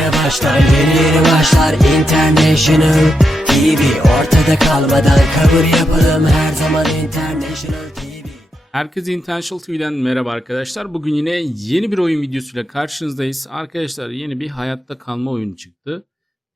yeni başlar Yeni yeni başlar International TV Ortada kalmadan kabul yapalım Her zaman International TV Herkese Intentional TV'den merhaba arkadaşlar. Bugün yine yeni bir oyun videosuyla karşınızdayız. Arkadaşlar yeni bir hayatta kalma oyunu çıktı.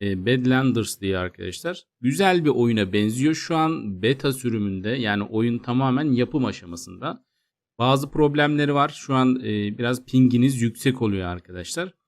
E, Badlanders diye arkadaşlar. Güzel bir oyuna benziyor. Şu an beta sürümünde yani oyun tamamen yapım aşamasında. Bazı problemleri var. Şu an e, biraz pinginiz yüksek oluyor arkadaşlar.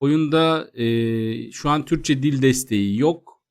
Oyunda e, şu an Türkçe dil desteği yok.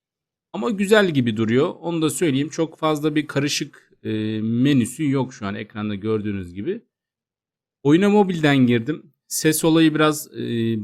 Ama güzel gibi duruyor. Onu da söyleyeyim. Çok fazla bir karışık e, menüsü yok şu an ekranda gördüğünüz gibi. Oyuna mobilden girdim. Ses olayı biraz e,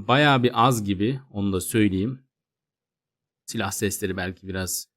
bayağı bir az gibi. Onu da söyleyeyim. Silah sesleri belki biraz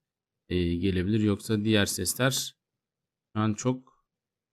e, gelebilir. Yoksa diğer sesler şu an çok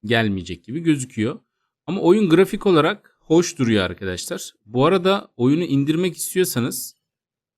gelmeyecek gibi gözüküyor. Ama oyun grafik olarak hoş duruyor arkadaşlar. Bu arada oyunu indirmek istiyorsanız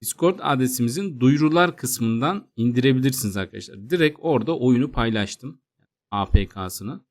Discord adresimizin duyurular kısmından indirebilirsiniz arkadaşlar. Direkt orada oyunu paylaştım. APK'sını.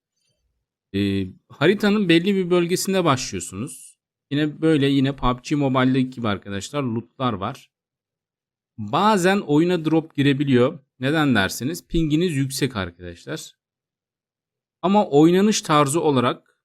Ee, haritanın belli bir bölgesinde başlıyorsunuz. Yine böyle yine PUBG Mobile'deki gibi arkadaşlar lootlar var. Bazen oyuna drop girebiliyor. Neden derseniz pinginiz yüksek arkadaşlar. Ama oynanış tarzı olarak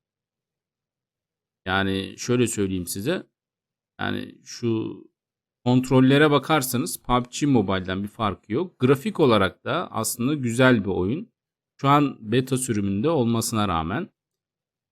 yani şöyle söyleyeyim size. Yani şu kontrollere bakarsanız PUBG Mobile'den bir farkı yok. Grafik olarak da aslında güzel bir oyun. Şu an beta sürümünde olmasına rağmen.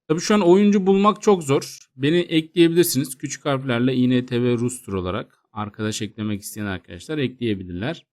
Tabii şu an oyuncu bulmak çok zor. Beni ekleyebilirsiniz. Küçük harflerle INTV Rustur olarak. Arkadaş eklemek isteyen arkadaşlar ekleyebilirler.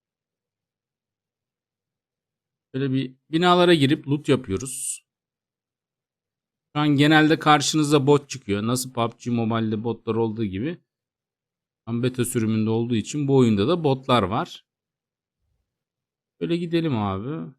Böyle bir binalara girip loot yapıyoruz. Şu an genelde karşınıza bot çıkıyor. Nasıl PUBG Mobile'de botlar olduğu gibi. Tam beta sürümünde olduğu için bu oyunda da botlar var. Böyle gidelim abi.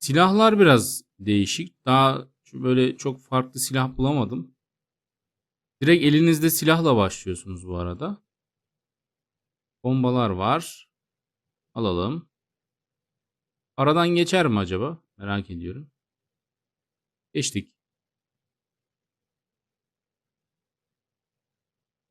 Silahlar biraz değişik. Daha böyle çok farklı silah bulamadım. Direkt elinizde silahla başlıyorsunuz bu arada. Bombalar var. Alalım. Aradan geçer mi acaba? Merak ediyorum. Geçtik.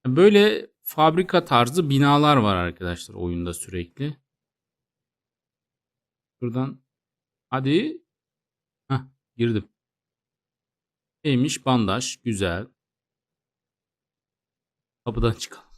Böyle fabrika tarzı binalar var arkadaşlar oyunda sürekli. Buradan hadi Heh, girdim. Neymiş bandaj güzel. Kapıdan çıkalım.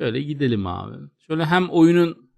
Şöyle gidelim abi. Şöyle hem oyunun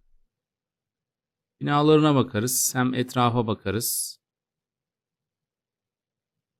binalarına bakarız hem etrafa bakarız.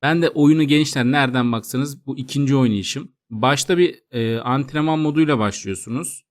Ben de oyunu gençler nereden baksanız bu ikinci oynayışım. Başta bir e, antrenman moduyla başlıyorsunuz.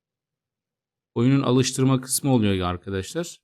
Oyunun alıştırma kısmı oluyor arkadaşlar.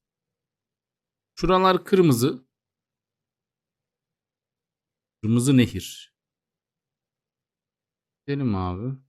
Şuralar kırmızı. Kırmızı nehir. Gidelim abi.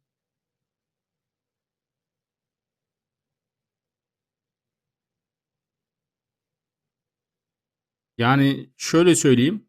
Yani şöyle söyleyeyim.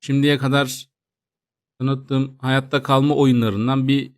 Şimdiye kadar tanıttığım hayatta kalma oyunlarından bir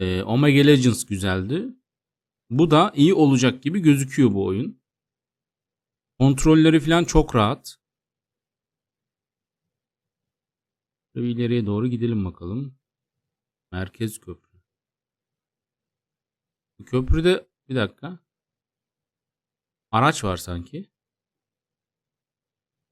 e, Omega Legends güzeldi. Bu da iyi olacak gibi gözüküyor bu oyun. Kontrolleri falan çok rahat. Şöyle ileriye doğru gidelim bakalım. Merkez köprü. Köprüde bir dakika. Araç var sanki.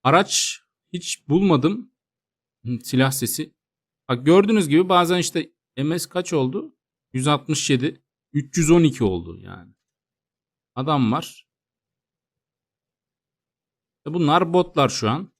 Araç hiç bulmadım. Silah sesi. Bak gördüğünüz gibi bazen işte MS kaç oldu? 167. 312 oldu yani. Adam var. İşte Bunlar botlar şu an.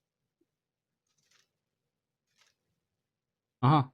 Aha.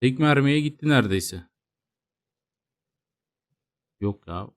Tek mermiye gitti neredeyse. Yok ya.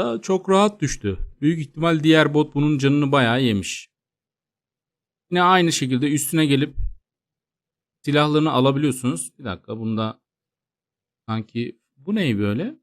Da çok rahat düştü. Büyük ihtimal diğer bot bunun canını bayağı yemiş. Yine aynı şekilde üstüne gelip silahlarını alabiliyorsunuz. Bir dakika bunda sanki bu ne böyle?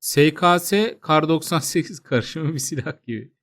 SKS Kar 98 karışımı bir silah gibi.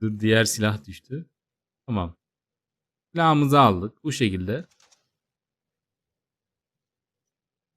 Dur diğer silah düştü. Tamam. Silahımızı aldık bu şekilde.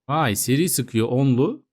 Vay seri sıkıyor onlu.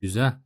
Güzel.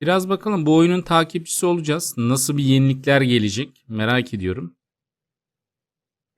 Biraz bakalım bu oyunun takipçisi olacağız. Nasıl bir yenilikler gelecek merak ediyorum.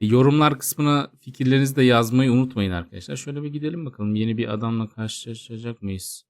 Yorumlar kısmına fikirlerinizi de yazmayı unutmayın arkadaşlar. Şöyle bir gidelim bakalım yeni bir adamla karşılaşacak mıyız?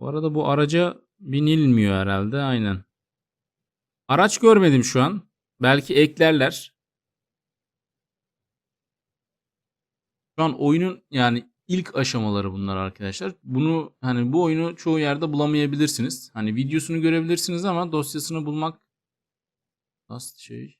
Bu arada bu araca binilmiyor herhalde aynen. Araç görmedim şu an. Belki eklerler. Şu an oyunun yani ilk aşamaları bunlar arkadaşlar. Bunu hani bu oyunu çoğu yerde bulamayabilirsiniz. Hani videosunu görebilirsiniz ama dosyasını bulmak nasıl şey?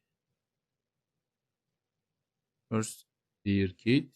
First Dear Kid.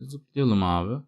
Zıplayalım abi.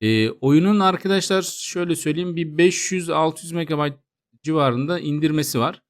Ee, oyunun arkadaşlar şöyle söyleyeyim bir 500-600 MB civarında indirmesi var.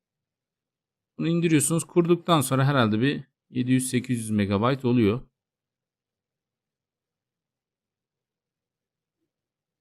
Bunu indiriyorsunuz. Kurduktan sonra herhalde bir 700-800 MB oluyor.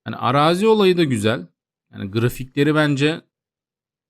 Yani arazi olayı da güzel. Yani grafikleri bence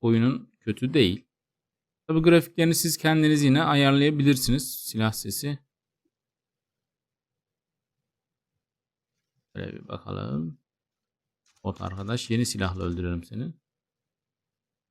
oyunun kötü değil. Tabi grafiklerini siz kendiniz yine ayarlayabilirsiniz. Silah sesi. Şöyle bir bakalım. Bot arkadaş yeni silahla öldürelim seni.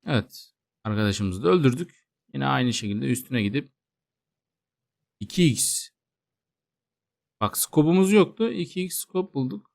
Evet. Arkadaşımızı da öldürdük. Yine aynı şekilde üstüne gidip 2x Bak skopumuz yoktu. 2x skop bulduk.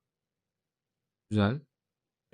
Güzel.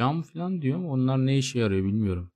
Cam falan diyor onlar ne işe yarıyor bilmiyorum.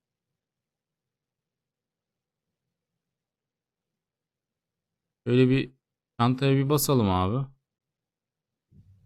Şöyle bir çantaya bir basalım abi.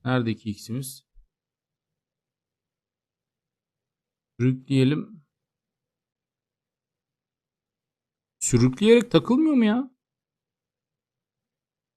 Nerede 2x'imiz? Sürükleyelim. Sürükleyerek takılmıyor mu ya?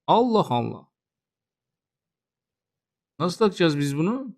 Allah Allah. Nasıl takacağız biz bunu?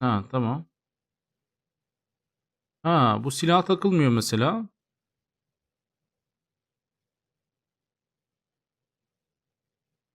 Ha tamam. Ha bu silah takılmıyor mesela.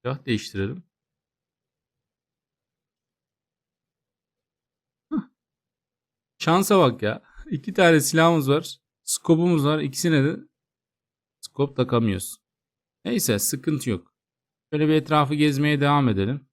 Silah değiştirelim. Şansa bak ya. İki tane silahımız var. Skopumuz var. İkisine de skop takamıyoruz. Neyse sıkıntı yok. Şöyle bir etrafı gezmeye devam edelim.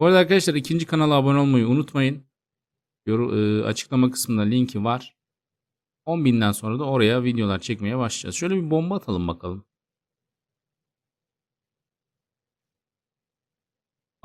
Bu arada arkadaşlar ikinci kanala abone olmayı unutmayın. Yor e, açıklama kısmında linki var. 10.000'den sonra da oraya videolar çekmeye başlayacağız. Şöyle bir bomba atalım bakalım.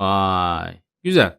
Vay. Güzel.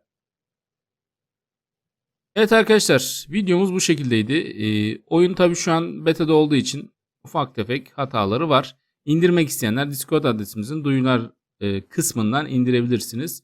Evet arkadaşlar videomuz bu şekildeydi. Ee, oyun tabi şu an beta'da olduğu için ufak tefek hataları var. İndirmek isteyenler Discord adresimizin duyurular e, kısmından indirebilirsiniz.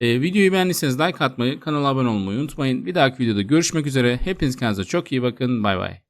E, videoyu beğendiyseniz like atmayı, kanala abone olmayı unutmayın. Bir dahaki videoda görüşmek üzere. Hepiniz kendinize çok iyi bakın. Bay bay.